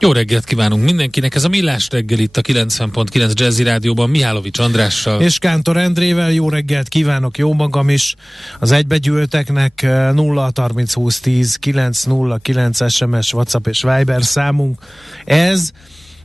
Jó reggelt kívánunk mindenkinek, ez a Millás reggel itt a 90.9 Jazzy Rádióban Mihálovics Andrással. És Kántor Endrével jó reggelt kívánok, jó magam is. Az egybegyűlteknek 0 30 20 10 9 0 9 SMS, WhatsApp és Viber számunk. Ez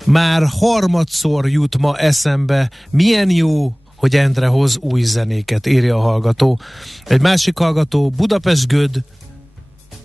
már harmadszor jut ma eszembe, milyen jó, hogy Endre hoz új zenéket, írja a hallgató. Egy másik hallgató, Budapest Göd,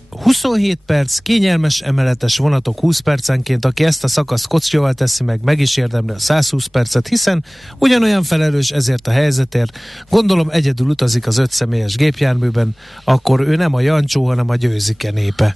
27 perc, kényelmes emeletes vonatok 20 percenként, aki ezt a szakasz kocsival teszi meg, meg is érdemli a 120 percet, hiszen ugyanolyan felelős ezért a helyzetért. Gondolom egyedül utazik az öt személyes gépjárműben, akkor ő nem a Jancsó, hanem a győzike népe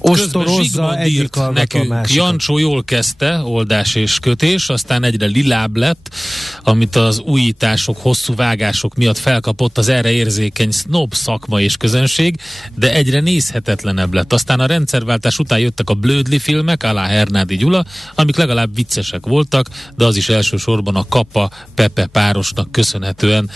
ostorozza egyik nekünk. Jancsó jól kezdte, oldás és kötés, aztán egyre lilább lett, amit az újítások, hosszú vágások miatt felkapott az erre érzékeny snob szakma és közönség, de egyre nézhetetlenebb lett. Aztán a rendszerváltás után jöttek a Blödli filmek, alá Hernádi Gyula, amik legalább viccesek voltak, de az is elsősorban a Kappa Pepe párosnak köszönhetően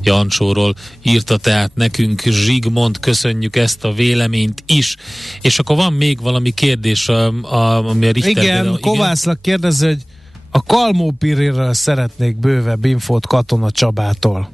Jancsóról írta tehát nekünk Zsigmond, köszönjük ezt a véleményt is. És akkor van még még valami kérdés, a, a, ami a Richter... Igen, igen? Kovászlak kérdezi, hogy a Kalmó Pirirről szeretnék bővebb infót Katona Csabától.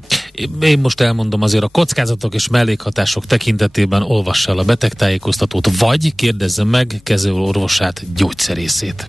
Én most elmondom azért a kockázatok és mellékhatások tekintetében olvassa el a betegtájékoztatót, vagy kérdezze meg orvosát, gyógyszerészét.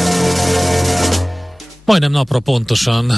Majdnem napra pontosan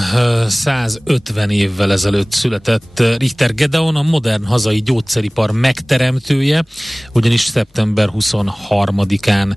150 évvel ezelőtt született Richter Gedeon, a modern hazai gyógyszeripar megteremtője, ugyanis szeptember 23-án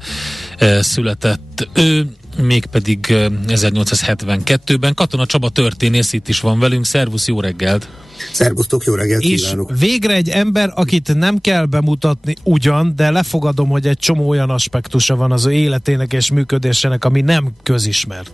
született ő, mégpedig 1872-ben. Katona Csaba történész itt is van velünk. Szervusz, jó reggelt! Szervusztok, jó reggelt És kívánok! végre egy ember, akit nem kell bemutatni ugyan, de lefogadom, hogy egy csomó olyan aspektusa van az ő életének és működésének, ami nem közismert.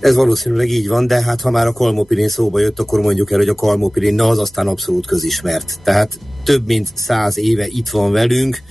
Ez valószínűleg így van, de hát ha már a kalmopirin szóba jött, akkor mondjuk el, hogy a kalmopirin na, az aztán abszolút közismert. Tehát több mint száz éve itt van velünk.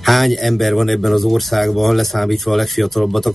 Hány ember van ebben az országban, leszámítva a legfiatalabbat,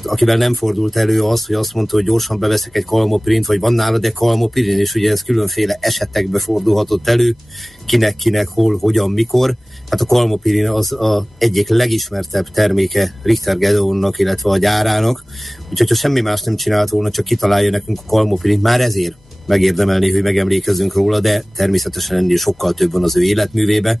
akivel nem fordult elő az, hogy azt mondta, hogy gyorsan beveszek egy kalmopirint, vagy van nálad egy kalmopirin, és ugye ez különféle esetekbe fordulhatott elő, kinek, kinek, hol, hogyan, mikor. Hát a kalmopirin az a egyik legismertebb terméke Richter Gedeonnak, illetve a gyárának. Úgyhogy ha semmi más nem csinált volna, csak kitalálja nekünk a kalmopirint, már ezért megérdemelni, hogy megemlékezzünk róla, de természetesen ennél sokkal több van az ő életművébe,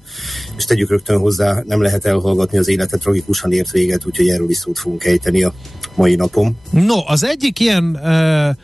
és tegyük rögtön hozzá, nem lehet elhallgatni az életet, tragikusan ért véget, úgyhogy erről is szót fogunk ejteni a mai napom. No, az egyik ilyen uh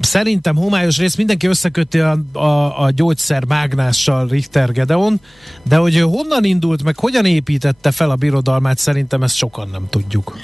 szerintem homályos rész mindenki összeköti a, a, a gyógyszer mágnással Richter Gedeon, de hogy ő honnan indult, meg hogyan építette fel a birodalmát, szerintem ezt sokan nem tudjuk.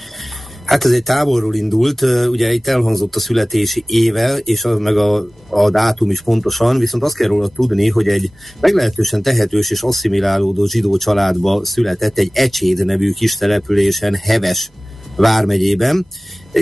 Hát ez egy távolról indult, ugye itt elhangzott a születési éve, és az meg a, a dátum is pontosan, viszont azt kell róla tudni, hogy egy meglehetősen tehetős és asszimilálódó zsidó családba született egy Ecséd nevű kis településen Heves vármegyében.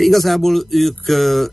Igazából ők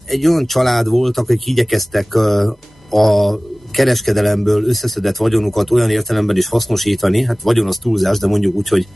egy olyan család voltak, akik igyekeztek a kereskedelemből összeszedett vagyonukat olyan értelemben is hasznosítani, hát vagyon az túlzás, de mondjuk úgy, hogy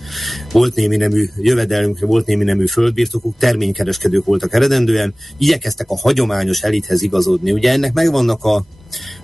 volt némi nemű jövedelmük, volt némi nemű földbirtokuk, terménykereskedők voltak eredendően, igyekeztek a hagyományos elithez igazodni. Ugye ennek megvannak a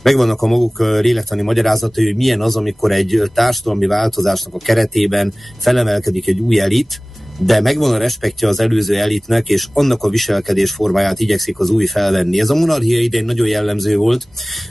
megvannak a maguk lélektani magyarázatai, hogy milyen az, amikor egy társadalmi változásnak a keretében felemelkedik egy új elit, de megvan a respektja az előző elitnek, és annak a viselkedés formáját igyekszik az új felvenni. Ez a monarchia idején nagyon jellemző volt,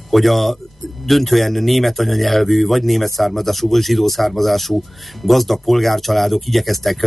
hogy a döntően német anyanyelvű, vagy német származású, vagy zsidó származású gazdag polgárcsaládok igyekeztek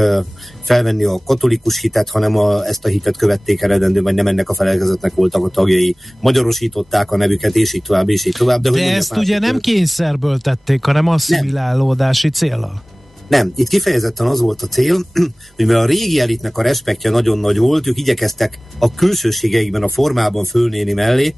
felvenni a katolikus hitet, hanem a, ezt a hitet követték eredendő, vagy nem ennek a felekezetnek voltak a tagjai. Magyarosították a nevüket, és így tovább, és így tovább. De, de ezt ugye nem kényszerből tették, hanem asszimilálódási célra. Nem, itt kifejezetten az volt a cél, mivel a régi elitnek a respektje nagyon nagy volt, ők igyekeztek a külsőségeikben, a formában fölnéni mellé.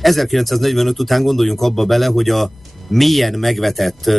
1945 után gondoljunk abba bele, hogy a mélyen megvetett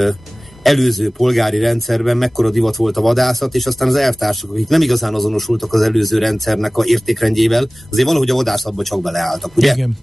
előző polgári rendszerben mekkora divat volt a vadászat, és aztán az elvtársak, akik nem igazán azonosultak az előző rendszernek a értékrendjével, azért valahogy a vadászatba csak beleálltak, ugye? Igen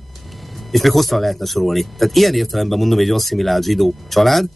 és még hosszan lehetne sorolni. Tehát ilyen értelemben mondom egy asszimilált zsidó család,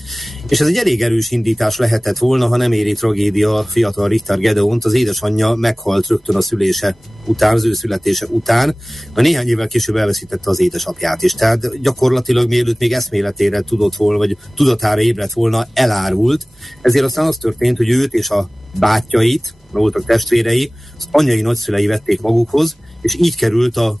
és ez egy elég erős indítás lehetett volna, ha nem éri tragédia a fiatal Richter Gedeont, az édesanyja meghalt rögtön a szülése után, az ő születése után, mert néhány évvel később elveszítette az édesapját is. Tehát gyakorlatilag mielőtt még eszméletére tudott volna, vagy tudatára ébredt volna, elárult. Ezért aztán az történt, hogy őt és a bátyjait, voltak testvérei, az anyai nagyszülei vették magukhoz, és így került a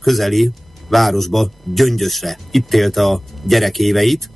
közeli városba, Gyöngyösre. Itt élt a gyerekéveit,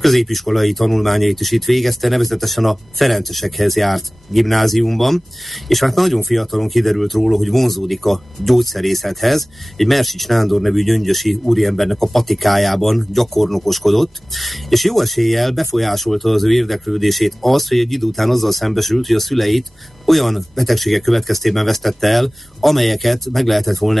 középiskolai tanulmányait is itt végezte, nevezetesen a Ferencesekhez járt gimnáziumban, és hát nagyon fiatalon kiderült róla, hogy vonzódik a gyógyszerészethez. Egy Mersics Nándor nevű gyöngyösi úriembernek a patikájában gyakornokoskodott, és jó eséllyel befolyásolta az ő érdeklődését az, hogy egy idő után azzal szembesült, hogy a szüleit olyan betegségek következtében vesztette el, amelyeket meg lehetett volna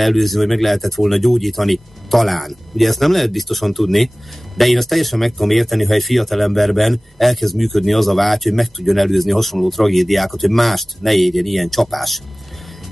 előzni, vagy meg lehetett volna gyógyítani. Talán. Ugye ezt nem lehet biztosan tudni, de én azt teljesen meg tudom érteni, ha egy fiatal elkezd működni az a vágy, hogy meg tudjon előzni hasonló tragédiákat, hogy mást ne érjen ilyen csapás.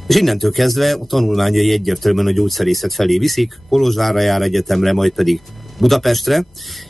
És innentől kezdve a tanulmányai egyértelműen a gyógyszerészet felé viszik, Kolozsvárra jár egyetemre, majd pedig Budapestre,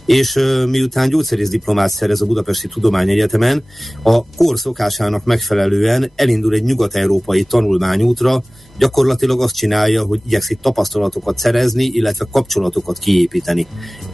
és miután gyógyszerész diplomát szerez a Budapesti Tudományegyetemen, a kor szokásának megfelelően elindul egy nyugat-európai tanulmányútra, gyakorlatilag azt csinálja, hogy igyekszik tapasztalatokat szerezni, illetve kapcsolatokat kiépíteni.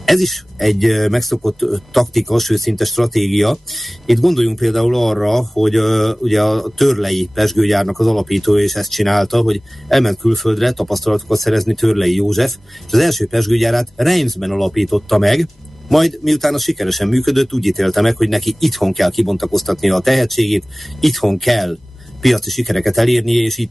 Ez is egy megszokott taktika, sőt szinte stratégia. Itt gondoljunk például arra, hogy uh, ugye a Törlei pesgőgyárnak az alapítója is ezt csinálta, hogy elment külföldre tapasztalatokat szerezni Törlei József, és az első pesgőgyárát Reimsben alapította meg, majd miután az sikeresen működött, úgy ítélte meg, hogy neki itthon kell kibontakoztatni a tehetségét, itthon kell piaci sikereket elérni, és így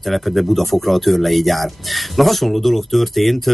telepedett Budafokra a törlei gyár. Na hasonló dolog történt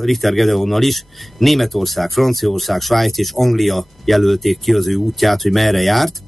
Richter Gedeonnal is. Németország, Franciaország, Svájc és Anglia jelölték ki az ő útját, hogy merre járt,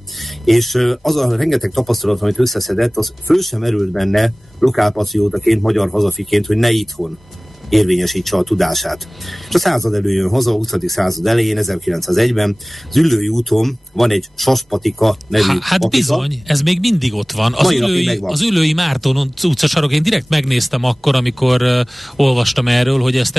és az a rengeteg tapasztalat, amit összeszedett, az föl sem merült benne lokálpatriótaként, magyar hazafiként, hogy ne itthon érvényesítse a tudását. És a század előjön haza, a 20. század elején, 1901-ben, az Üllői úton van egy Saspatika nevű Há, Hát patika. bizony, ez még mindig ott van. Az, ülői, az Ülői Márton utcasarok, én direkt megnéztem akkor, amikor uh, olvastam erről, hogy ezt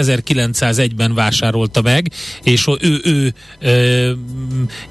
1901-ben vásárolta meg, és ő, ő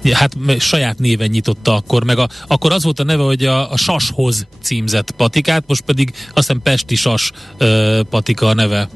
uh, hát saját néven nyitotta akkor, meg a, akkor az volt a neve, hogy a, a Sashoz címzett patikát, most pedig azt hiszem Pesti Sas uh, patika a neve.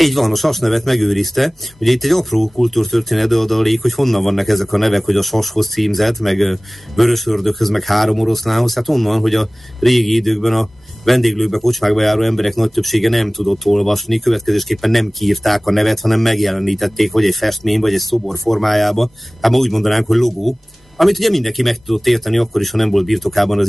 Így van, a sas nevet megőrizte. Ugye itt egy apró kultúrtörténet adalék, hogy honnan vannak ezek a nevek, hogy a sashoz címzett, meg vörös ördökhöz, meg három oroszlánhoz. Hát onnan, hogy a régi időkben a vendéglőkbe, kocsmákba járó emberek nagy többsége nem tudott olvasni, következésképpen nem kiírták a nevet, hanem megjelenítették vagy egy festmény, vagy egy szobor formájába. Hát ma úgy mondanánk, hogy logó, amit ugye mindenki meg tudott érteni akkor is, ha nem volt birtokában az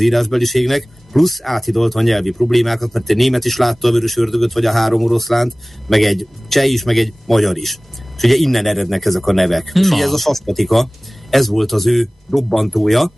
írásbeliségnek, plusz áthidolta a nyelvi problémákat, mert egy német is látta a vörös ördögöt, vagy a három oroszlánt, meg egy cseh is, meg egy magyar is. És ugye innen erednek ezek a nevek. Na. És ugye ez a saspatika, ez volt az ő robbantója.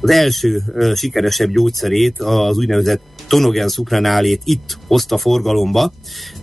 Az első uh, sikeresebb gyógyszerét, az úgynevezett tonogen szupranálét itt hozta forgalomba,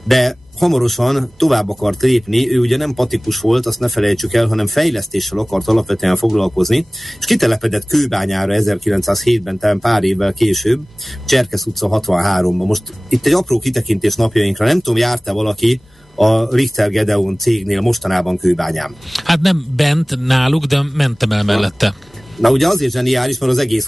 de hamarosan tovább akart lépni, ő ugye nem patikus volt, azt ne felejtsük el, hanem fejlesztéssel akart alapvetően foglalkozni, és kitelepedett Kőbányára 1907-ben, tehát pár évvel később, Cserkesz utca 63-ban. Most itt egy apró kitekintés napjainkra, nem tudom, járt-e valaki a Richter Gedeon cégnél mostanában Kőbányán? Hát nem bent náluk, de mentem el mellette. Na ugye azért zseniális, mert az egész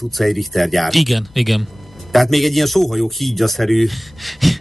utca egy Richter gyár. Igen, igen. Tehát még egy ilyen sóhajók hídjaszerű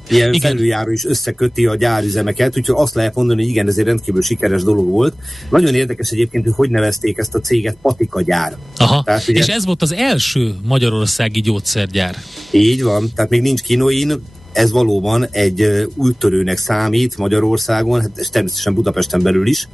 ilyen igen. felüljáró is összeköti a gyárüzemeket, úgyhogy azt lehet mondani, hogy igen, ez egy rendkívül sikeres dolog volt. Nagyon érdekes egyébként, hogy hogy nevezték ezt a céget Patika gyár. Aha. Tehát, ugye, és ez volt az első magyarországi gyógyszergyár. Így van, tehát még nincs kinoin, ez valóban egy úttörőnek számít Magyarországon, hát és természetesen Budapesten belül is,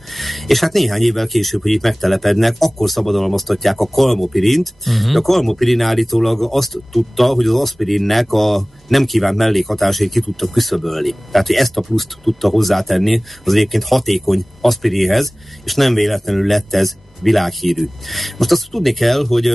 és hát néhány évvel később, hogy itt megtelepednek, akkor szabadalmaztatják a kalmopirint, uh-huh. de a kalmopirin állítólag azt tudta, hogy az aspirinnek a nem kívánt mellékhatásait ki tudta küszöbölni. Tehát, hogy ezt a pluszt tudta hozzátenni az egyébként hatékony aspirinhez, és nem véletlenül lett ez világhírű. Most azt tudni kell, hogy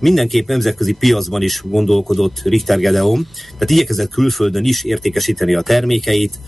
mindenképp nemzetközi piacban is gondolkodott Richter Gedeon, tehát igyekezett külföldön is értékesíteni a termékeit,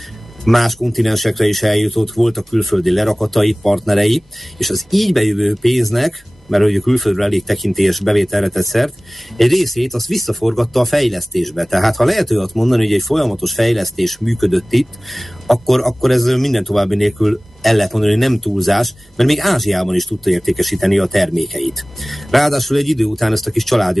más kontinensekre is eljutott, voltak külföldi lerakatai, partnerei, és az így bejövő pénznek mert hogy a külföldről elég tekintélyes bevételre tett szert, egy részét azt visszaforgatta a fejlesztésbe. Tehát ha lehet olyat mondani, hogy egy folyamatos fejlesztés működött itt, akkor, akkor ez minden további nélkül el lehet mondani, hogy nem túlzás, mert még Ázsiában is tudta értékesíteni a termékeit. Ráadásul egy idő után ezt a kis családi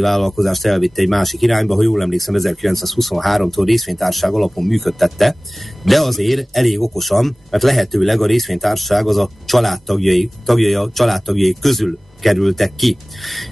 vállalkozást elvitte egy másik irányba, ha jól emlékszem, 1923-tól részvénytársaság alapon működtette, de azért elég okosan, mert lehetőleg a részvénytársaság az a családtagjai, tagjai, a családtagjai közül kerültek ki.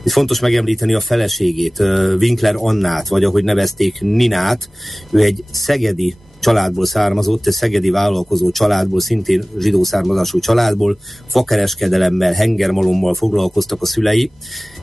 Itt fontos megemlíteni a feleségét, Winkler Annát, vagy ahogy nevezték Ninát, ő egy szegedi családból származott, egy szegedi vállalkozó családból, szintén zsidó származású családból, fakereskedelemmel, hengermalommal foglalkoztak a szülei,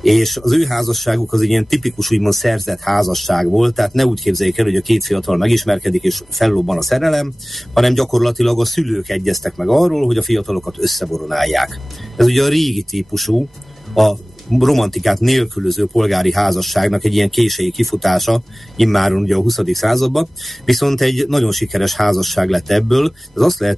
és az ő házasságuk az egy ilyen tipikus, úgymond szerzett házasság volt, tehát ne úgy képzeljék el, hogy a két fiatal megismerkedik és fellobban a szerelem, hanem gyakorlatilag a szülők egyeztek meg arról, hogy a fiatalokat összeboronálják. Ez ugye a régi típusú, a romantikát nélkülöző polgári házasságnak egy ilyen késői kifutása, immáron ugye a 20. században, viszont egy nagyon sikeres házasság lett ebből. Ez azt lehet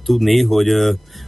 tudni, hogy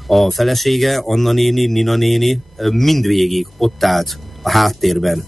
a felesége, Anna néni, Nina néni mindvégig ott állt a háttérben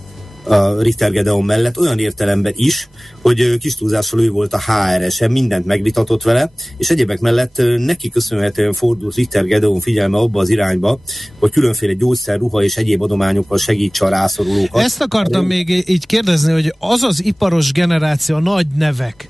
a Richter Gedeon mellett, olyan értelemben is, hogy kis túlzással ő volt a HRS-e, mindent megvitatott vele, és egyébek mellett neki köszönhetően fordult Richter Gedeon figyelme abba az irányba, hogy különféle gyógyszer, ruha és egyéb adományokkal segítse a rászorulókat. Ezt akartam De... még így kérdezni, hogy az az iparos generáció, a nagy nevek,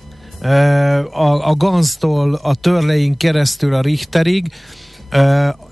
a, a Ganztól a törlein keresztül a Richterig,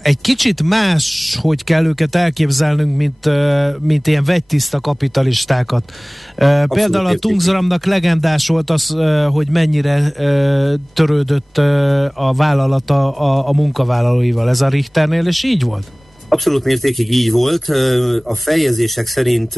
egy kicsit más, hogy kell őket elképzelnünk, mint, mint ilyen vegytiszta kapitalistákat. Abszolút Például a Tungzramnak legendás volt az, hogy mennyire törődött a vállalata a, a munkavállalóival. Ez a Richternél, és így volt? Abszolút mértékig így volt. A fejezések szerint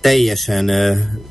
teljesen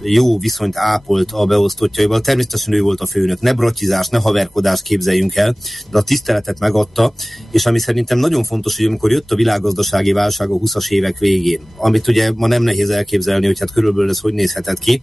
jó viszonyt ápolt a beosztottjaival. Természetesen ő volt a főnök. Ne bratyizást, ne haverkodást képzeljünk el, de a tiszteletet megadta, és ami szerintem nagyon fontos, hogy amikor jött a világgazdasági válság a 20-as évek végén, amit ugye ma nem nehéz elképzelni, hogy hát körülbelül ez hogy nézhetett ki,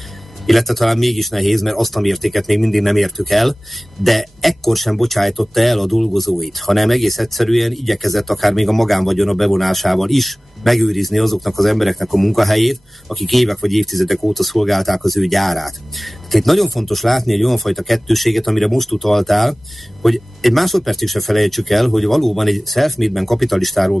illetve talán mégis nehéz, mert azt a mértéket még mindig nem értük el, de ekkor sem bocsájtotta el a dolgozóit, hanem egész egyszerűen igyekezett akár még a magánvagyona bevonásával is megőrizni azoknak az embereknek a munkahelyét, akik évek vagy évtizedek óta szolgálták az ő gyárát. Tehát itt nagyon fontos látni egy olyan fajta kettőséget, amire most utaltál, hogy egy másodpercig se felejtsük el, hogy valóban egy self ben kapitalistáról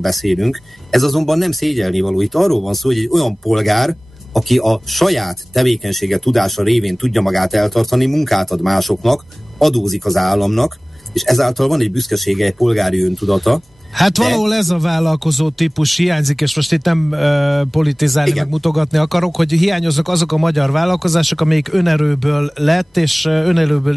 beszélünk, ez azonban nem szégyelni való. Itt arról van szó, hogy egy olyan polgár, aki a saját tevékenysége tudása révén tudja magát eltartani, munkát ad másoknak, adózik az államnak, és ezáltal van egy büszkesége, egy polgári öntudata, Hát de... valahol ez a vállalkozó típus hiányzik, és most itt nem uh, politizálni, Igen. meg mutogatni akarok, hogy hiányoznak azok a magyar vállalkozások, amelyik önerőből lett, és önerőből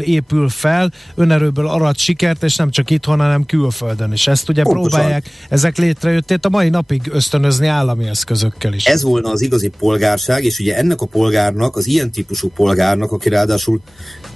épül fel, önerőből arat sikert, és nem csak itthon, hanem külföldön is. Ezt ugye Pontosan. próbálják ezek létrejöttét a mai napig ösztönözni állami eszközökkel is. Ez volna az igazi polgárság, és ugye ennek a polgárnak, az ilyen típusú polgárnak, aki ráadásul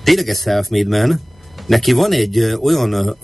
tényleg egy self-made man, neki van egy olyan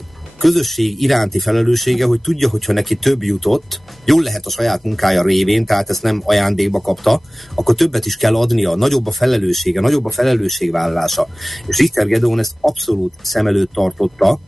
közösség iránti felelőssége, hogy tudja, hogyha neki több jutott, jól lehet a saját munkája révén, tehát ezt nem ajándékba kapta, akkor többet is kell adnia, nagyobb a felelőssége, nagyobb a felelősségvállalása. És Richter Gedeon ezt abszolút szem előtt tartotta,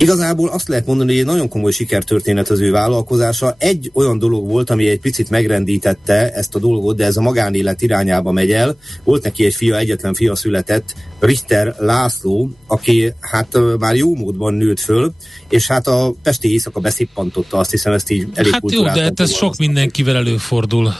Igazából azt lehet mondani, hogy egy nagyon komoly sikertörténet az ő vállalkozása. Egy olyan dolog volt, ami egy picit megrendítette ezt a dolgot, de ez a magánélet irányába megy el. Volt neki egy fia, egyetlen fia született, Richter László, aki hát már jó módban nőtt föl, és hát a Pesti éjszaka beszippantotta, azt hiszem ezt így elég Hát jó, de hát ez sok mindenkivel előfordul.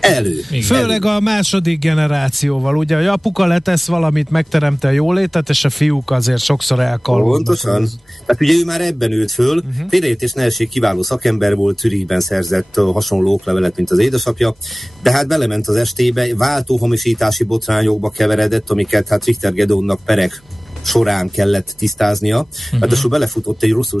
Elő. Igen. Főleg a második generációval, ugye, hogy apuka letesz valamit, megteremte a jólétet, és a fiúk azért sokszor elkalódnak. Pontosan. Tehát ugye ő már ebben ült föl, uh-huh. félreértés ne essék, kiváló szakember volt, Zürichben szerzett uh, hasonló oklevelet, mint az édesapja, de hát belement az estébe, váltóhamisítási botrányokba keveredett, amiket hát Richter Gedonnak perek során kellett tisztáznia. Uh-huh. Ráadásul belefutott egy rosszul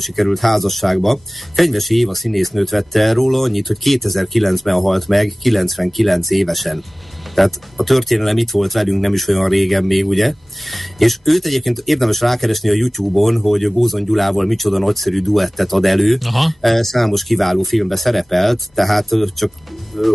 sikerült házasságba. Fenyvesi Éva színésznőt vette róla annyit, hogy 2009-ben halt meg, 99 évesen. Tehát a történelem itt volt velünk nem is olyan régen még, ugye? És őt egyébként érdemes rákeresni a YouTube-on, hogy Gózon Gyulával micsoda nagyszerű duettet ad elő. Aha. E, számos kiváló filmbe szerepelt, tehát csak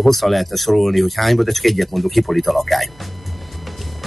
hosszan lehetne sorolni, hogy hányba, de csak egyet mondok, Hippolyta Lakály.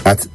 Hát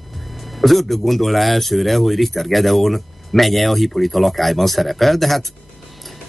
az ördög gondolná elsőre, hogy Richter Gedeon menye a Hippolyta lakályban szerepel, de hát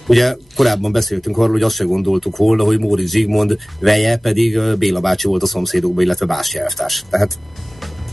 Ugye korábban beszéltünk arról, hogy azt se gondoltuk volna, hogy Móri Zsigmond veje pedig Béla bácsi volt a szomszédokban, illetve Bási elvtárs. Tehát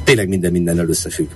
tényleg minden minden összefügg.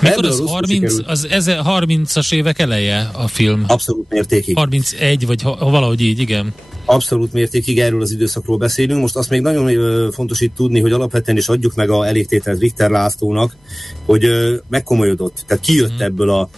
Mikor az, 30, az ez 30-as évek eleje a film? Abszolút mértékig. 31, vagy ha, valahogy így, igen. Abszolút mértékig erről az időszakról beszélünk. Most azt még nagyon fontos itt tudni, hogy alapvetően is adjuk meg a elégtételt Richter Lászlónak, hogy megkomolyodott. Tehát kijött mm. ebből a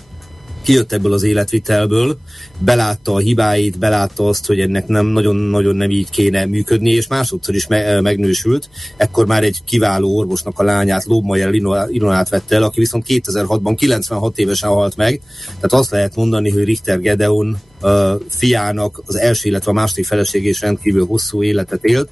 kijött ebből az életvitelből, belátta a hibáit, belátta azt, hogy ennek nem nagyon-nagyon nem így kéne működni, és másodszor is me- megnősült. Ekkor már egy kiváló orvosnak a lányát, Lóbmajer Ilonát vette el, aki viszont 2006-ban 96 évesen halt meg. Tehát azt lehet mondani, hogy Richter Gedeon uh, fiának az első, illetve a második feleség és rendkívül hosszú életet élt.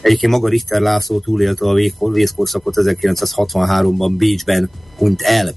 Egyébként maga Richter László túlélte a vészkorszakot 1963-ban Bécsben hunyt el.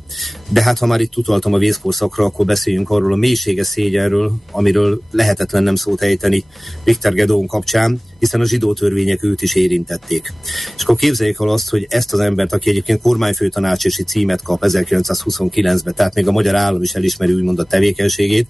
De hát ha már itt utaltam a vészkorszakra, akkor beszéljünk arról a mélységes szégyenről, amiről lehetetlen nem szót ejteni Richter Gedeon kapcsán, hiszen a zsidó törvények őt is érintették. És akkor képzeljék el azt, hogy ezt az embert, aki egyébként kormányfőtanácsosi címet kap 1929-ben, tehát még a magyar állam is elismeri úgymond a tevékenységét,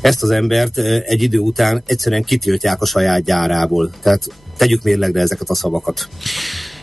ezt az embert egy idő után egyszerűen kitiltják a saját gyárából. Tehát tegyük mérlegre ezeket a szavakat.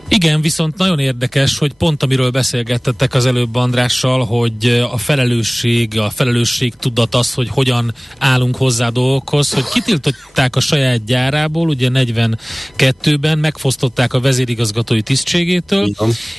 Igen, viszont nagyon érdekes, hogy pont amiről beszélgettetek az előbb Andrással, hogy a felelősség, a felelősség tudat az, hogy hogyan állunk hozzá dolgokhoz, hogy kitiltották a saját gyárából, ugye 42-ben megfosztották a vezérigazgatói tisztségétől,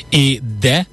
é, de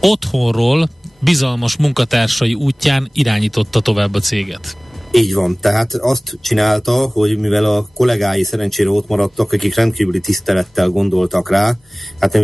otthonról bizalmas munkatársai útján irányította tovább a céget. Így van, tehát azt csinálta, hogy mivel a kollégái szerencsére ott maradtak, akik rendkívüli tisztelettel gondoltak rá, hát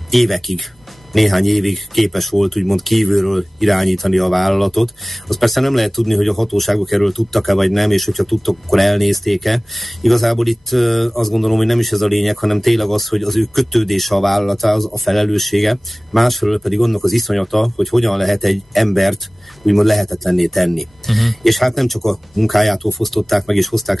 évekig néhány évig képes volt úgymond kívülről irányítani a vállalatot. Az persze nem lehet tudni, hogy a hatóságok erről tudtak-e vagy nem, és hogyha tudtak, akkor elnézték-e. Igazából itt azt gondolom, hogy nem is ez a lényeg, hanem tényleg az, hogy az ő kötődése a vállalatához, a felelőssége, másfelől pedig annak az iszonyata, hogy hogyan lehet egy embert úgymond lehetetlenné tenni. Uh-huh. És hát nem csak a munkájától fosztották meg és hozták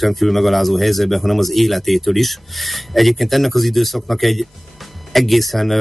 rendkívül megalázó helyzetbe, hanem az életétől is. Egyébként ennek az időszaknak egy egészen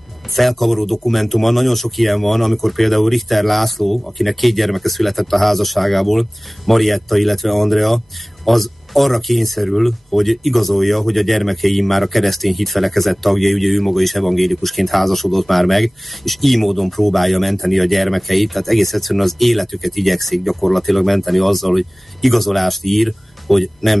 felkavaró dokumentuma, nagyon sok ilyen van, amikor például Richter László, akinek két gyermeke született a házasságából, Marietta, illetve Andrea, az arra kényszerül, hogy igazolja, hogy a gyermekeim már a keresztény hitfelekezett tagjai, ugye ő maga is evangélikusként házasodott már meg, és így módon próbálja menteni a gyermekeit, tehát egész egyszerűen az életüket igyekszik gyakorlatilag menteni azzal, hogy igazolást ír, hogy nem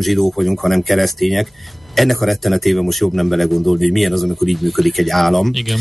zsidók vagyunk, hanem keresztények. Ennek a rettenetében most jobb nem belegondolni, hogy milyen az, amikor így működik egy állam. Igen.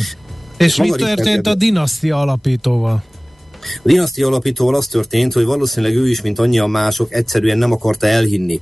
És mi történt a dinasztia alapítóval? A dinasztia alapítóval az történt, hogy valószínűleg ő is, mint annyian mások, egyszerűen nem akarta elhinni,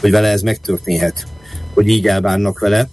hogy vele ez megtörténhet hogy így elbánnak vele.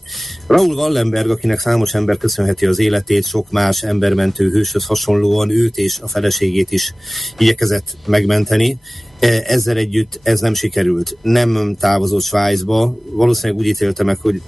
Raúl Wallenberg, akinek számos ember köszönheti az életét, sok más embermentő hőshöz hasonlóan őt és a feleségét is igyekezett megmenteni. E, ezzel együtt ez nem sikerült. Nem távozott Svájcba. Valószínűleg úgy ítélte meg, hogy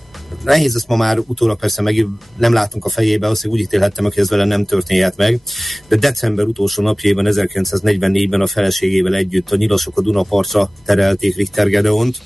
nehéz ezt ma már utólag persze meg nem látunk a fejébe, azt, úgy ítélhettem, hogy ez vele nem történhet meg, de december utolsó napjában, 1944-ben a feleségével együtt a nyilasok a Dunapartra terelték Richter Gedeont,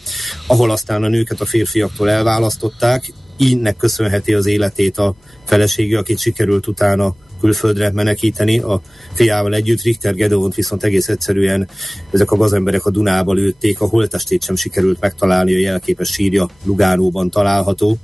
ahol aztán a nőket a férfiaktól elválasztották, ígynek köszönheti az életét a felesége, akit sikerült utána külföldre menekíteni. A fiával együtt Richter Gedeont viszont egész egyszerűen ezek a gazemberek a Dunába lőtték, a holtestét sem sikerült megtalálni, a jelképes sírja Lugánóban található.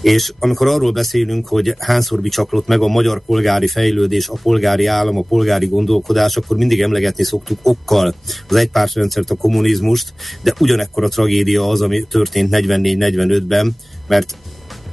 És amikor arról beszélünk, hogy hányszor bicsaklott meg a magyar polgári fejlődés, a polgári állam, a polgári gondolkodás, akkor mindig emlegetni szoktuk okkal az egypártrendszert, a kommunizmust, de ugyanekkor a tragédia az, ami történt 44-45-ben, mert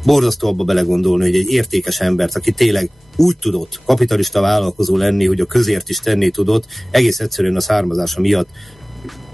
borzasztó abba belegondolni, hogy egy értékes embert, aki tényleg úgy tudott kapitalista vállalkozó lenni, hogy a közért is tenni tudott, egész egyszerűen a származása miatt,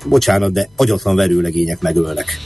bocsánat, de agyatlan verőlegények megölnek.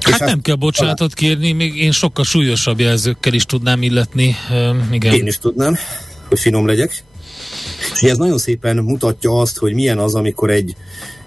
Hát nem kell bocsánatot kérni, még én sokkal súlyosabb jelzőkkel is tudnám illetni. Uh, igen. Én is tudnám, hogy finom legyek. És ez nagyon szépen mutatja azt, hogy milyen az, amikor egy,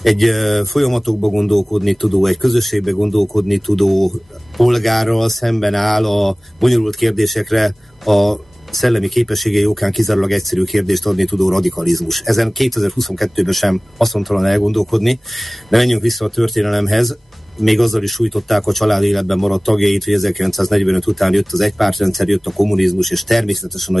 egy folyamatokba gondolkodni tudó, egy közösségbe gondolkodni tudó polgárral szemben áll a bonyolult kérdésekre a szellemi képességei okán kizárólag egyszerű kérdést adni tudó radikalizmus. Ezen 2022-ben sem haszontalan elgondolkodni, de menjünk vissza a történelemhez még azzal is sújtották a család életben maradt tagjait, hogy 1945 után jött az egypártrendszer, jött a kommunizmus, és természetesen a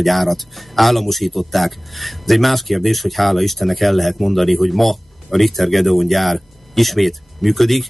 gyárat államosították. Ez egy más kérdés, hogy hála Istennek el lehet mondani, hogy ma a Richter Gedeon gyár ismét működik.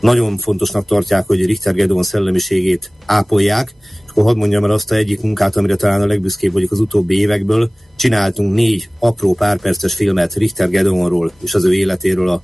Nagyon fontosnak tartják, hogy Richter Gedeon szellemiségét ápolják, akkor hadd mondjam el azt a egyik munkát, amire talán a legbüszkébb vagyok az utóbbi évekből. Csináltunk négy apró párperces filmet Richter Gedeonról és az ő életéről a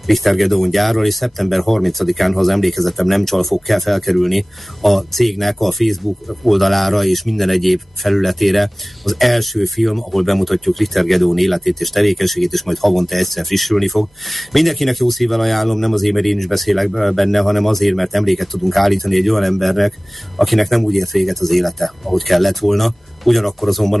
Richter Gedeon gyárral, és szeptember 30-án, ha az emlékezetem nem csal, fog kell felkerülni a cégnek a Facebook oldalára és minden egyéb felületére. Az első film, ahol bemutatjuk Richter Gedeon életét és tevékenységét, és majd havonta egyszer frissülni fog. Mindenkinek jó szívvel ajánlom, nem azért, mert én is beszélek benne, hanem azért, mert emléket tudunk állítani egy olyan embernek, akinek nem úgy ért véget az élete, ahogy kellett volna, ugyanakkor azonban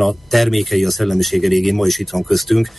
a termékei, a szellemisége régén ma is itt van köztünk,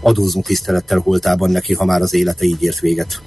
adózunk tisztelettel holtában neki, ha már az élete így ért véget.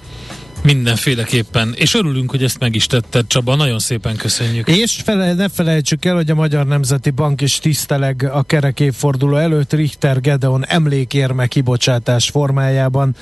Mindenféleképpen. És örülünk, hogy ezt meg is tetted, Csaba. Nagyon szépen köszönjük. És fele, ne felejtsük el, hogy a Magyar Nemzeti Bank is tiszteleg a kerek évforduló előtt Richter Gedeon emlékérme kibocsátás formájában.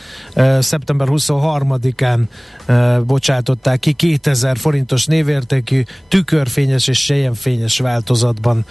Szeptember 23-án uh, bocsátották ki 2000 forintos névértékű tükörfényes és sejemfényes változatban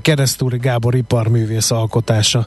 Keresztúri Gábor iparművész alkotása.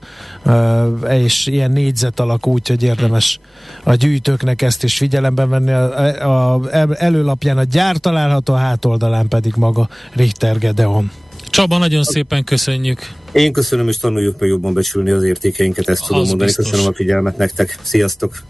És ilyen négyzet alakú, úgyhogy érdemes a gyűjtőknek ezt is figyelembe venni. A, a, előlapján a gyár található, a hátoldalán pedig maga Richter Gedeon. Csaba, nagyon szépen köszönjük. Én köszönöm, és tanuljuk meg jobban becsülni az értékeinket, ezt tudom mondani. Biztos. Köszönöm a figyelmet nektek. Sziasztok!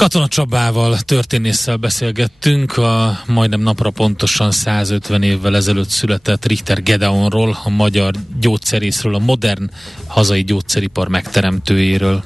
Katona Csabával, történésszel beszélgettünk a majdnem napra pontosan 150 évvel ezelőtt született Richter Gedeonról, a magyar gyógyszerészről, a modern hazai gyógyszeripar megteremtőjéről.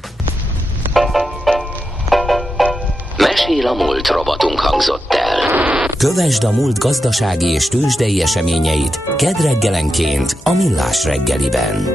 Mesél a múlt robotunk hangzott el. Kövesd a múlt gazdasági és tőzsdei eseményeit kedd reggelenként a Millás reggeliben.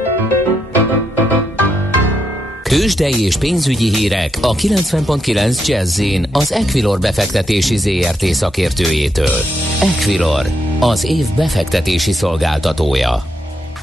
Tőzsdei és pénzügyi hírek a 90.9 jazz az Equilor befektetési ZRT szakértőjétől. Equilor, az év befektetési szolgáltatója.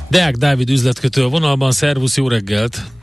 Deák Dávid üzletkötő a vonalban, szervusz, jó reggelt!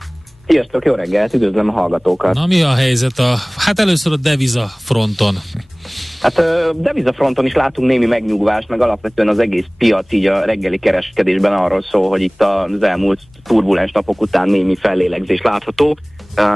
Sziasztok, jó reggelt, üdvözlöm a hallgatókat. Na mi a helyzet a, hát először a deviza fronton? Hát a deviza fronton is látunk némi megnyugvást, meg alapvetően az egész piac így a reggeli kereskedésben arról szól, hogy itt az elmúlt turbulens napok után némi fellélegzés látható.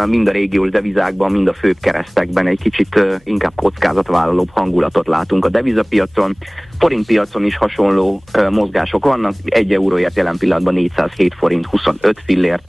Mind a régiós devizákban, mind a főbb keresztekben egy kicsit inkább kockázatvállalóbb hangulatot látunk a devizapiacon. Forint piacon is hasonló mozgások vannak. Egy euróért jelen pillanatban 407 forint 25 fillért,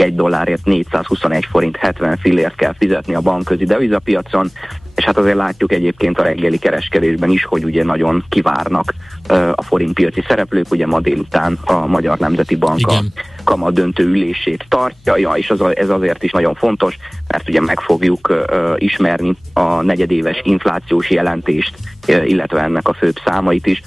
egy dollárért 421 forint 70 fillért kell fizetni a bankközi devizapiacon, és hát azért látjuk egyébként a reggeli kereskedésben is, hogy ugye nagyon kivárnak uh, a forintpiaci szereplők, ugye ma délután a Magyar Nemzeti Bank Igen. a kamat döntő ülését tartja, ja, és az, ez azért is nagyon fontos, mert ugye meg fogjuk uh, ismerni a negyedéves inflációs jelentést, uh, illetve ennek a főbb számait is,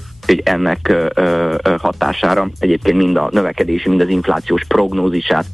hogy ennek hatására egyébként mind a növekedési, mind az inflációs prognózisát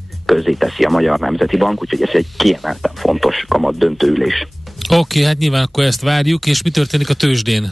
teszi a Magyar Nemzeti Bank, úgyhogy ez egy kiemelten fontos kamat döntőülés. Oké, okay, hát nyilván akkor ezt várjuk, és mi történik a tőzsdén?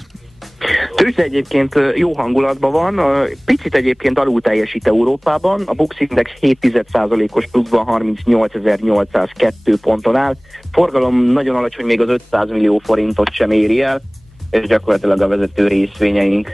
Tőzsde egyébként jó hangulatban van, picit egyébként alul teljesít Európában, a Bux Index 7,1%-os pluszban 38.802 ponton áll, forgalom nagyon alacsony, még az 500 millió forintot sem éri el, és gyakorlatilag a vezető részvényeink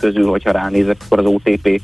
közül, hogyha ránézek, akkor az OTP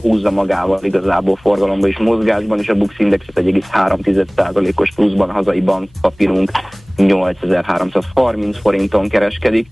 húzza magával igazából forgalomban és mozgásban, és a Bux Index 1,3%-os pluszban hazai bankpapírunk 8330 forinton kereskedik.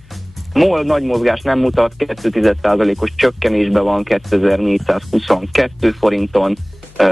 MOL nagy mozgás nem mutat, 2,1%-os csökkenésben van 2422 forinton,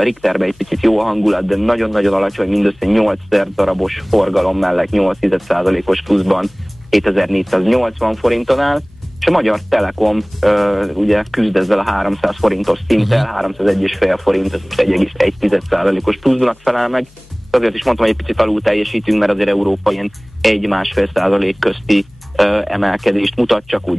Richterben egy picit jó a hangulat, de nagyon-nagyon alacsony, mindössze 8 darabos forgalom mellett 8,1%-os pluszban 7480 forinton áll. és a Magyar Telekom ö, ugye küzd ezzel a 300 forintos szinttel, uh-huh. 301,5 forint, ez 1,1%-os plusznak felel meg. Azért is mondtam, hogy egy picit alul teljesítünk, mert azért Európa ilyen 1-1,5 százalék közti ö, emelkedést mutat, csak úgy,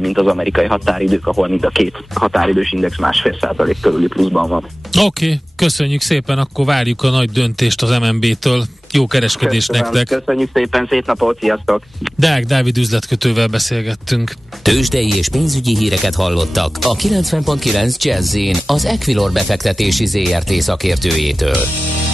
mint az amerikai határidők, ahol mind a két határidős index másfél százalék körüli pluszban van. Oké, okay, köszönjük szépen, akkor várjuk a nagy döntést az MNB-től. Jó kereskedés Köszönöm, nektek! Köszönjük szépen, szép napot, sziasztok! Deák Dávid üzletkötővel beszélgettünk. Tőzsdei és pénzügyi híreket hallottak a 90.9 jazz az Equilor befektetési ZRT szakértőjétől.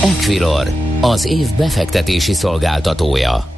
Equilor, az év befektetési szolgáltatója.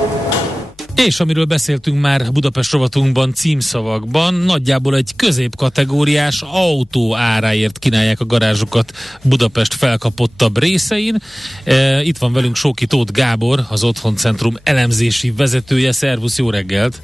És amiről beszéltünk már Budapest rovatunkban címszavakban, nagyjából egy középkategóriás autó áráért kínálják a garázsokat Budapest felkapottabb részein. E, itt van velünk Sóki Tóth Gábor, az Otthoncentrum elemzési vezetője. Szervusz, jó reggelt!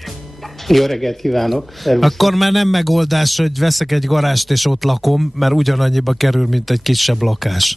Jó reggelt kívánok! Szervusz. Akkor már nem megoldás, hogy veszek egy garást és ott lakom, mert ugyanannyiba kerül, mint egy kisebb lakás.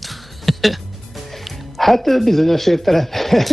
Hát bizonyos értelemben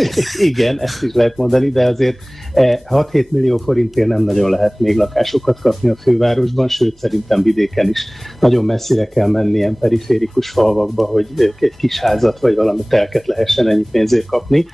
igen, ezt is lehet mondani, de azért 6-7 e, millió forintért nem nagyon lehet még lakásokat kapni a fővárosban, sőt szerintem vidéken is nagyon messzire kell menni ilyen periférikus falvakba, hogy egy kis házat vagy valami telket lehessen ennyi pénzért kapni.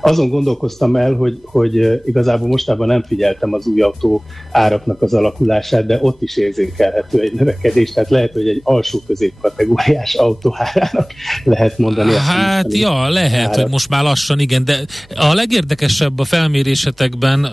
Azon gondolkoztam el, hogy, hogy igazából mostában nem figyeltem az új autó áraknak az alakulását, de ott is érzékelhető egy növekedés, tehát lehet, hogy egy alsó középkategóriás autóhárának lehet mondani. Hát ja, lehet, árat. hogy most már lassan igen, de a legérdekesebb a felmérésetekben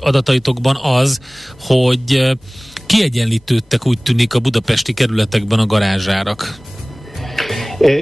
adataitokban az, hogy kiegyenlítődtek úgy tűnik a budapesti kerületekben a garázsárak.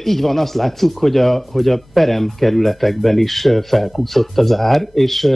Így van, azt látszuk, hogy a, hogy a perem kerületekben is felkúszott az ár, és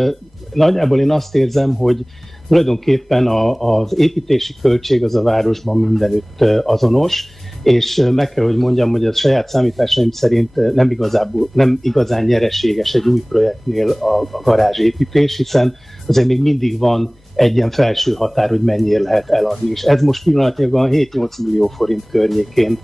nagyjából én azt érzem, hogy tulajdonképpen a, az építési költség az a városban mindenütt azonos, és meg kell, hogy mondjam, hogy a saját számításaim szerint nem, igazából, nem igazán nyereséges egy új projektnél a, a garázsépítés, hiszen azért még mindig van egy ilyen felső határ, hogy mennyire lehet eladni. És ez most pillanatnyilag 7-8 millió forint környékén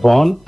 van,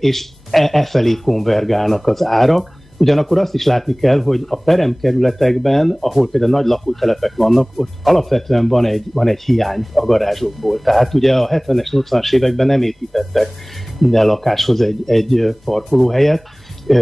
és e, e felé konvergálnak az árak. Ugyanakkor azt is látni kell, hogy a peremkerületekben, ahol például nagy lakótelepek vannak, ott alapvetően van egy, van egy hiány a garázsokból. Tehát ugye a 70-es, 80-as években nem építettek minden lakáshoz egy, egy parkolóhelyet,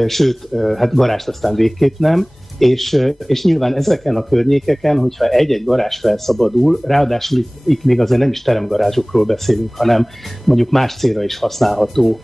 sőt, hát garást aztán végképp nem, és, és nyilván ezeken a környékeken, hogyha egy-egy garázs felszabadul, ráadásul itt, itt még azért nem is teremgarázsokról beszélünk, hanem mondjuk más célra is használható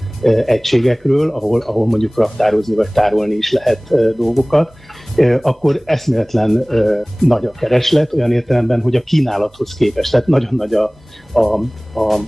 egységekről, ahol, ahol mondjuk raktározni vagy tárolni is lehet dolgokat, akkor eszméletlen nagy a kereslet, olyan értelemben, hogy a kínálathoz képest, tehát nagyon nagy a, a, a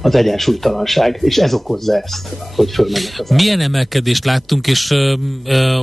az egyensúlytalanság, és ez okozza ezt, hogy fölmennek az Milyen emelkedést láttunk, és ö, ö,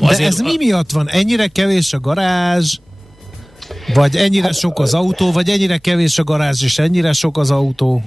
azért... De ez mi miatt van? Ennyire kevés a garázs, vagy ennyire hát, sok az autó, vagy ennyire kevés a garázs, és ennyire sok az autó?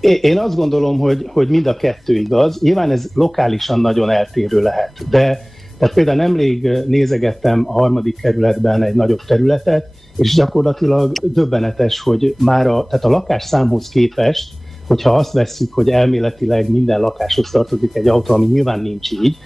Én azt gondolom, hogy, hogy mind a kettő igaz. Nyilván ez lokálisan nagyon eltérő lehet, de tehát például nemrég nézegettem a harmadik kerületben egy nagyobb területet, és gyakorlatilag döbbenetes, hogy már a, tehát a lakás számhoz képest hogyha azt vesszük, hogy elméletileg minden lakáshoz tartozik egy autó, ami nyilván nincs így,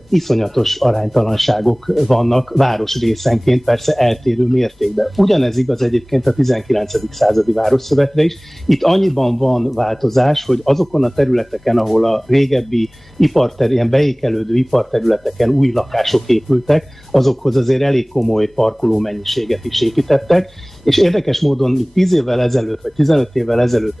iszonyatos aránytalanságok vannak városrészenként, persze eltérő mértékben. Ugyanez igaz egyébként a 19. századi városszövetre is. Itt annyiban van változás, hogy azokon a területeken, ahol a régebbi iparter, ilyen beékelődő iparterületeken új lakások épültek, azokhoz azért elég komoly parkoló mennyiséget is építettek, és érdekes módon, mi 10 évvel ezelőtt, vagy 15 évvel ezelőtt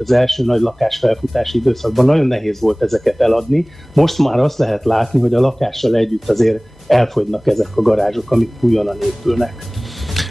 az első nagy lakásfelfutási időszakban nagyon nehéz volt ezeket eladni. Most már azt lehet látni, hogy a lakással együtt azért elfogynak ezek a garázsok, amik újonnan épülnek.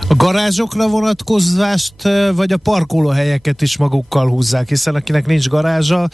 A garázsokra vonatkozást, vagy a parkolóhelyeket is magukkal húzzák, hiszen akinek nincs garázsa,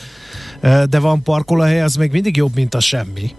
de van parkolóhely, az még mindig jobb, mint a semmi.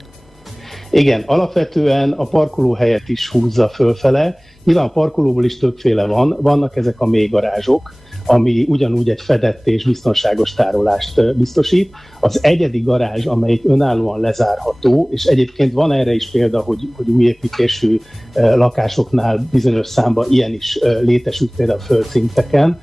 Igen, alapvetően a parkolóhelyet is húzza fölfele, Nyilván a parkolóból is többféle van, vannak ezek a mély garázsok, ami ugyanúgy egy fedett és biztonságos tárolást biztosít. Az egyedi garázs, amelyik önállóan lezárható, és egyébként van erre is példa, hogy, hogy új építésű lakásoknál bizonyos számban ilyen is létesült például földszinteken,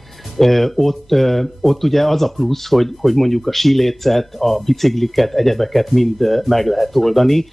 ott, ott ugye az a plusz, hogy, hogy mondjuk a sílécet, a bicikliket, egyebeket mind meg lehet oldani,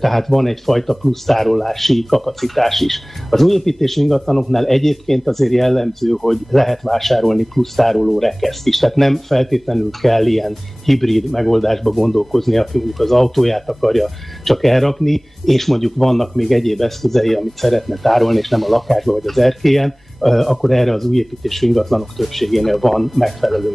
tehát van egyfajta plusz tárolási kapacitás is. Az újépítési ingatlanoknál egyébként azért jellemző, hogy lehet vásárolni plusz tároló rekeszt is, tehát nem feltétlenül kell ilyen hibrid megoldásba gondolkozni, aki mondjuk az autóját akarja csak elrakni, és mondjuk vannak még egyéb eszközei, amit szeretne tárolni, és nem a lakásba vagy az erkélyen, akkor erre az újépítésű ingatlanok többségénél van megfelelő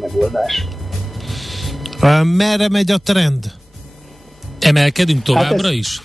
megoldás. Merre megy a trend? Emelkedünk továbbra hát ez, is?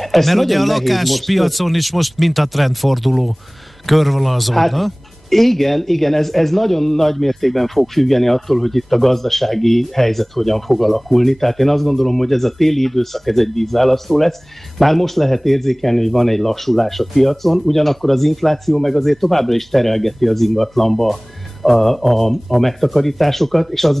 Ez Mert ugye a lakáspiacon is most mint a trendforduló körvonalazódna. Hát, igen, igen, ez, ez nagyon nagy mértékben fog függeni attól, hogy itt a gazdasági helyzet hogyan fog alakulni. Tehát én azt gondolom, hogy ez a téli időszak, ez egy vízválasztó lesz. Már most lehet érzékelni, hogy van egy lassulás a piacon, ugyanakkor az infláció meg azért továbbra is terelgeti az ingatlanba a, a, a megtakarításokat, és azt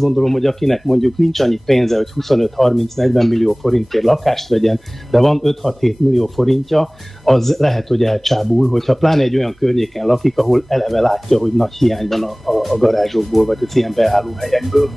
gondolom, hogy akinek mondjuk nincs annyi pénze, hogy 25-30-40 millió forintért lakást vegyen, de van 5-6-7 millió forintja, az lehet, hogy elcsábul, hogyha pláne egy olyan környéken lakik, ahol eleve látja, hogy nagy hiány van a, a, a garázsokból, vagy az ilyen beállóhelyekből.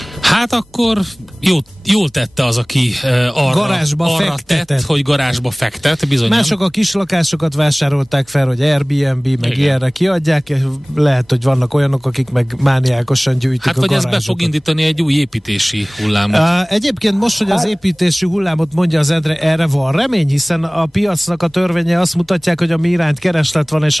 Hát akkor jó, jól tette az, aki uh, arra, garázsba arra tett, hogy garázsba fektet, bizony. Mások a kislakásokat vásárolták fel, hogy Airbnb, meg Igen. ilyenre kiadják, lehet, hogy vannak olyanok, akik meg mániákosan gyűjtik hát, a vagy ez be fog indítani egy új építési hullámot. Uh, egyébként most, hogy az építési hullámot mondja az Edre, erre van remény, hiszen a piacnak a törvénye azt mutatják, hogy ami iránt kereslet van, és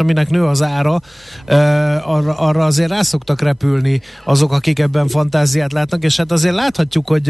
aminek nő az ára, uh, arra, arra azért rá szoktak repülni azok, akik ebben fantáziát látnak, és hát azért láthatjuk, hogy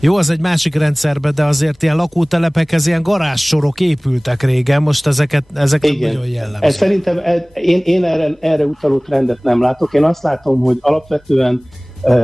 jó, az egy másik rendszerben, de azért ilyen lakótelepekhez ilyen garázssorok épültek régen, most ezeket, ezek Igen. nagyon jellemző. Ez szerintem én, én erre, erre utaló trendet nem látok. Én azt látom, hogy alapvetően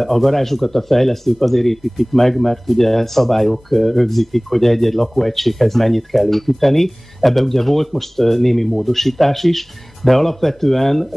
a garázsokat a fejlesztők azért építik meg, mert ugye szabályok rögzítik, hogy egy-egy lakóegységhez mennyit kell építeni. Ebbe ugye volt most némi módosítás is, de alapvetően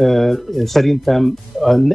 szerintem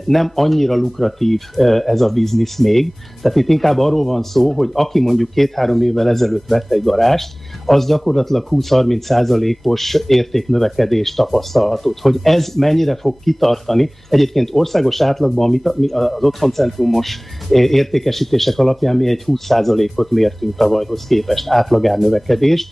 nem annyira lukratív ez a biznisz még. Tehát itt inkább arról van szó, hogy aki mondjuk két-három évvel ezelőtt vett egy garást, az gyakorlatilag 20-30 százalékos értéknövekedést tapasztalhatott. Hogy ez mennyire fog kitartani, egyébként országos átlagban az otthoncentrumos értékesítések alapján mi egy 20 százalékot mértünk tavalyhoz képest átlagár növekedést.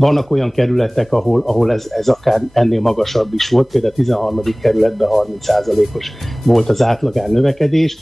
Vannak olyan kerületek, ahol, ahol ez, ez akár ennél magasabb is volt, például a 13. kerületben 30%-os volt az átlagár növekedés.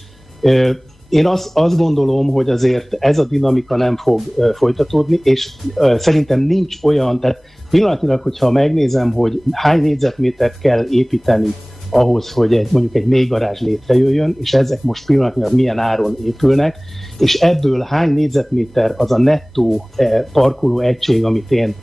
Én azt, azt gondolom, hogy azért ez a dinamika nem fog folytatódni, és szerintem nincs olyan, tehát pillanatnyilag, hogyha megnézem, hogy hány négyzetmétert kell építeni ahhoz, hogy egy, mondjuk egy mély garázs létrejöjjön, és ezek most pillanatnyilag milyen áron épülnek, és ebből hány négyzetméter az a nettó eh, parkoló egység, amit én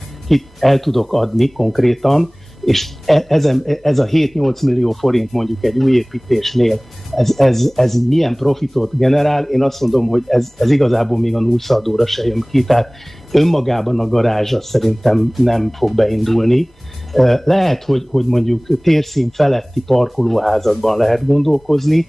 el tudok adni konkrétan, és e, ez, ez a 7-8 millió forint mondjuk egy új építésnél, ez, ez, ez milyen profitot generál, én azt mondom, hogy ez, ez igazából még a nullszaldóra se jön ki, tehát önmagában a garázs szerintem nem fog beindulni. Eh, lehet, hogy, hogy mondjuk térszín feletti parkolóházakban lehet gondolkozni,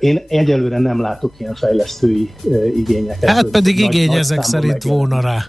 én egyelőre nem látok ilyen fejlesztői igényeket. Hát pedig igény nagy ezek szerint volna rá.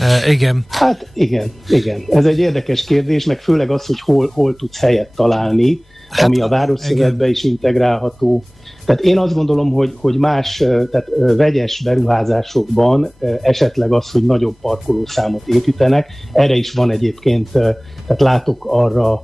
E, igen. Hát igen, igen. Ez egy érdekes kérdés, meg főleg az, hogy hol, hol tudsz helyet találni, hát, ami a városszövetbe is integrálható. Tehát én azt gondolom, hogy, hogy más, tehát vegyes beruházásokban esetleg az, hogy nagyobb parkolószámot építenek, erre is van egyébként, tehát látok arra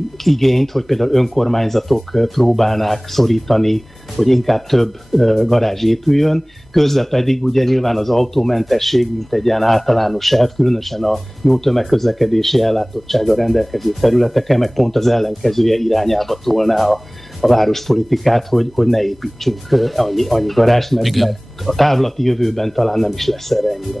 igényt, hogy például önkormányzatok próbálnák szorítani, hogy inkább több garázs épüljön, közben pedig ugye nyilván az autómentesség, mint egy ilyen általános elv, különösen a jó tömegközlekedési ellátottsága rendelkező területeken, meg pont az ellenkezője irányába tolná a, a várospolitikát, hogy, hogy ne építsünk annyi, annyi garást, mert, mert a távlati jövőben talán nem is lesz erre ennyire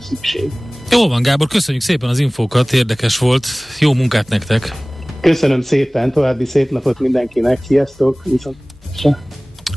szükség. Jó van, Gábor, köszönjük szépen az infókat, érdekes volt, jó munkát nektek! Köszönöm szépen, további szép napot mindenkinek, sziasztok, viszont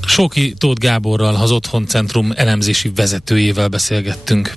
Soki Tóth Gáborral, az Otthon Centrum elemzési vezetőjével beszélgettünk.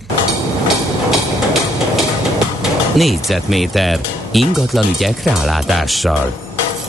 Négyzetméter ingatlan ügyek rálátással.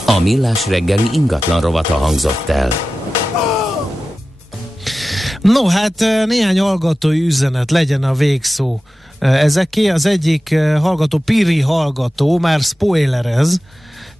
A Millás reggeli ingatlan rovata hangzott el. No, hát néhány hallgatói üzenet legyen a végszó. Ezeké az egyik hallgató, Piri hallgató, már spoilerez,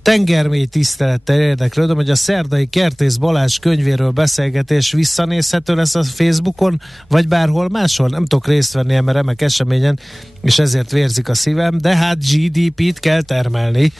tengermély tisztelettel érdeklődöm, hogy a szerdai Kertész Balázs könyvéről beszélgetés visszanézhető lesz a Facebookon, vagy bárhol máshol. Nem tudok részt venni ebben remek eseményen, és ezért vérzik a szívem, de hát GDP-t kell termelni.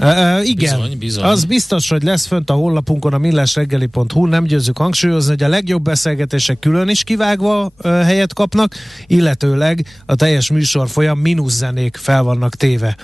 Uh, igen, bizony, bizony. az biztos, hogy lesz fönt a honlapunkon a millásreggeli.hu, nem győzzük hangsúlyozni, hogy a legjobb beszélgetések külön is kivágva uh, helyet kapnak, illetőleg a teljes műsor folyam mínusz zenék fel vannak téve.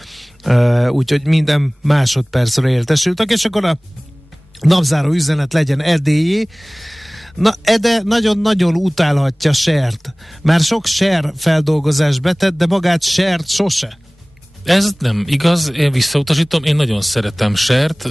Uh, úgyhogy minden másodpercre értesültek, és akkor a napzáró üzenet legyen edélyé, Na, Ede nagyon-nagyon utálhatja Sert. Már sok Ser feldolgozás betett, de magát Sert sose. Ez nem igaz, én visszautasítom, én nagyon szeretem sert,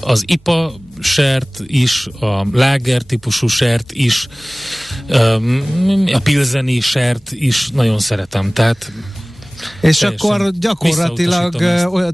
az IPA sert is, a láger típusú sert is, a pilzeni sert is nagyon szeretem, tehát és akkor gyakorlatilag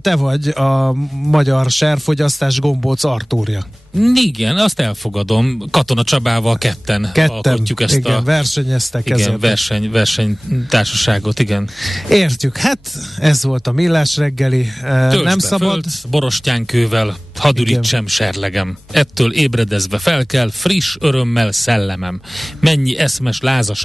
te vagy a magyar serfogyasztás gombóc Artúrja. Igen, azt elfogadom. Katona Csabával ketten, ketten alkotjuk ezt igen, a... versenyeztek igen, ezzel. verseny, verseny társaságot, igen. Értjük, hát ez volt a millás reggeli. Töltsd Nem szabad... Föld, borostyánkővel, hadürítsem serlegem. Ettől ébredezve fel kell, friss örömmel szellemem. Mennyi eszmes, lázas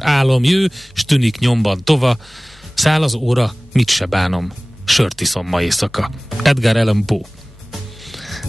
álom jő, s tűnik nyomban tova, Száll az óra, mit se bánom. Sört iszom ma éjszaka. Edgar Allan Poe.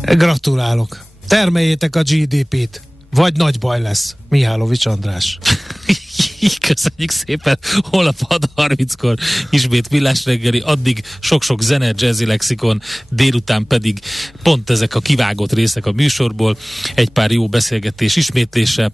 Gratulálok. Termeljétek a GDP-t. Vagy nagy baj lesz. Mihálovics András. Köszönjük szépen. Holnap 6.30-kor ismét villás reggeli, addig sok-sok zene, jazzy lexikon, délután pedig pont ezek a kivágott részek a műsorból, egy pár jó beszélgetés ismétlése,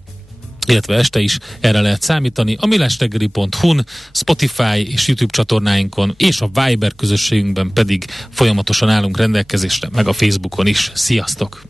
illetve este is erre lehet számítani. A millástegeri.hu-n, Spotify és YouTube csatornáinkon és a Viber közösségünkben pedig folyamatosan állunk rendelkezésre, meg a Facebookon is. Sziasztok!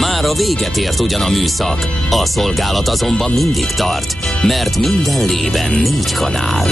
Már a véget ért ugyan a műszak, a szolgálat azonban mindig tart, mert minden lében négy kanál.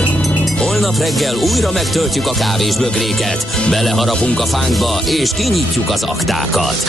Holnap reggel újra megtöltjük a kávés bögréket, beleharapunk a fánkba és kinyitjuk az aktákat.